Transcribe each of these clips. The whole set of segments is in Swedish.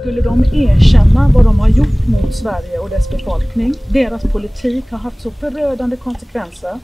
Skulle de erkänna vad de har gjort mot Sverige och dess befolkning, deras politik har haft så förödande konsekvenser,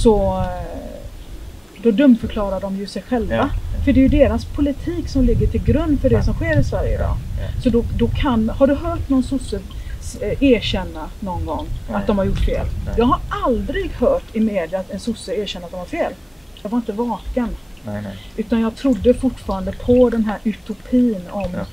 så eh, då dumförklarar de ju sig själva. Ja. För det är ju deras politik som ligger till grund för det som sker i Sverige idag. Ja. Så då, då kan, har du hört någon sosse eh, erkänna någon gång Nej. att de har gjort fel? Nej. Jag har aldrig hört i media att en sosse erkänner att de har fel. Jag var inte vaken. Nej. Utan jag trodde fortfarande på den här utopin om Ja.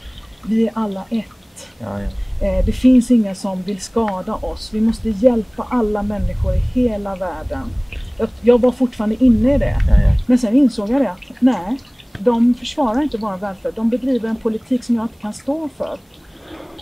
Vi är alla ett. Ja, ja. Eh, det finns ingen som vill skada oss. Vi måste hjälpa alla människor i hela världen. Jag, var fortfarande inne i det. ja, ja. Men sen insåg jag det att nej, de försvarar inte vår välfärd. De bedriver en politik som jag inte kan stå för.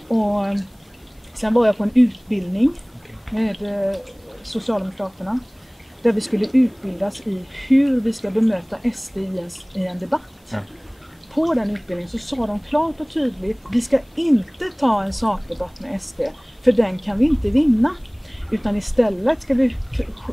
Och eh, sen var jag på en utbildning med eh, Socialdemokraterna. Där vi skulle utbildas i hur vi ska bemöta SD i en, i en debatt. På den utbildningen så sa de klart och tydligt, vi ska inte ta en sakdebatt med SD, för den kan vi inte vinna. Utan istället ska vi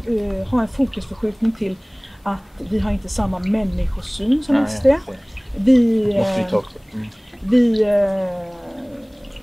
eh, ha en fokusförskjutning till att vi har inte samma människosyn som Ja, SD. Vi, vi eh. Mm. vi, eh,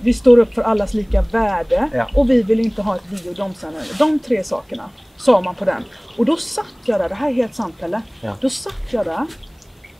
vi står upp för allas lika värde Ja. och vi vill inte ha ett vi och dom-samhälle. De tre sakerna sa man på den. Och då satt jag där, det här är helt sant Pelle. Ja. Då satt jag där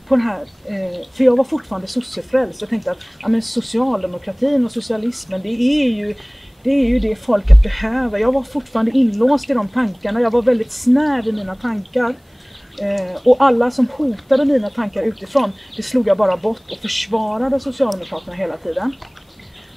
på den här, eh, för jag var fortfarande sossefrälst. Jag tänkte att ja, men socialdemokratin och socialismen det är ju det är ju det folket behöver. Jag var fortfarande inlåst i de tankarna. Jag var väldigt snäv i mina tankar. Eh, och alla som hotade mina tankar utifrån, det slog jag bara bort och försvarade Socialdemokraterna hela tiden.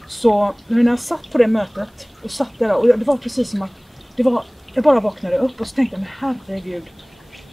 Så när jag satt på det mötet och satt där och det var precis som att det var, jag bara vaknade upp och så tänkte jag, men herregud,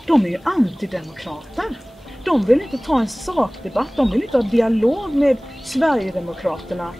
de är ju antidemokrater. De vill inte ta en sakdebatt, de vill inte ha dialog med Sverigedemokraterna.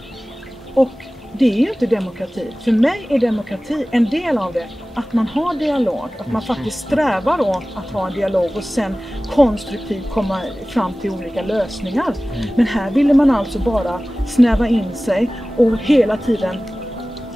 Och det är ju inte demokrati. För mig är demokrati en del av det, att man har dialog, att man faktiskt strävar åt att ha en dialog och sen konstruktivt komma fram till olika lösningar. Men här ville man alltså bara snäva in sig och hela tiden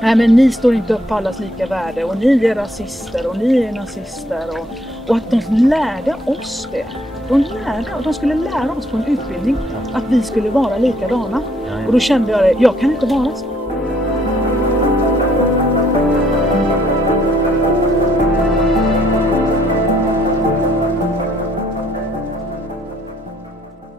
Nej men ni står inte upp på allas lika värde och ni är rasister och ni är nazister och, och att de lärde oss det. De lärde, de skulle lära oss på en utbildning att vi skulle vara likadana. Och då kände jag det, jag kan inte vara så.